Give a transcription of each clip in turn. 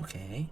오케이.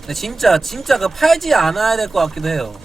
근데 진짜 진짜 그 팔지 않아야 될 것 같기도 해요.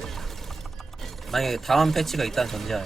만약에 다음 패치가 있다는 전제하에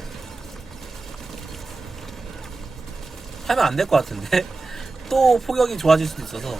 하면 안 될 것 같은데 또 포격이 좋아질 수도 있어서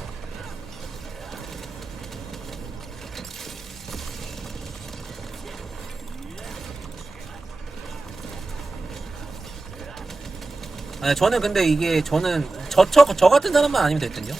아니 저는 근데 이게 저는 저, 저, 저 같은 사람만 아니면 됐거든요.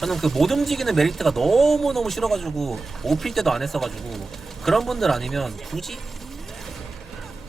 저는 그 못 움직이는 메리트가 너무너무 싫어가지고 오필 때도 안 했어가지고 그런 분들 아니면 굳이?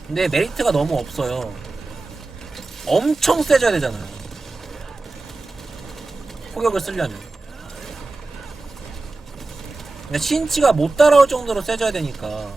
근데 메리트가 너무 없어요. 엄청 세져야 되잖아요. 포격을 쓰려면. 그러니까 신치가 못 따라올 정도로 세져야 되니까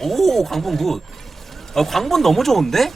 오 광분 굿 어, 광분 너무 좋은데?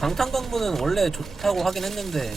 강탄 광분은 원래 좋다고 하긴 했는데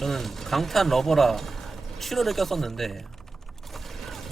저는 강탄 러버라 치료를 꼈었는데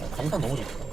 어, 강탄 너무 좋다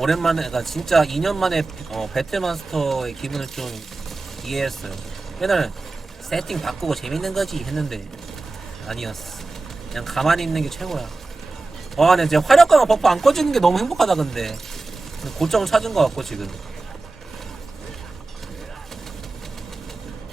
오랜만에, 그러니까 진짜 2년 만에 어, 배틀마스터의 기분을 좀 이해했어요. 맨날 세팅 바꾸고 재밌는 거지 했는데 아니었어. 그냥 가만히 있는 게 최고야. 와, 근데 이제 화력강화 버프 안 꺼지는 게 너무 행복하다 근데 고점을 찾은 것 같고 지금.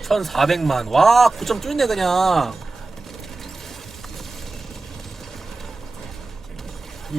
1400만. 와, 고점 뚫네 그냥.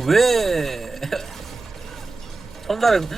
왜 1400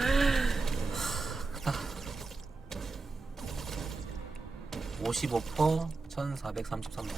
55% 1433만.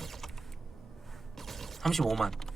35만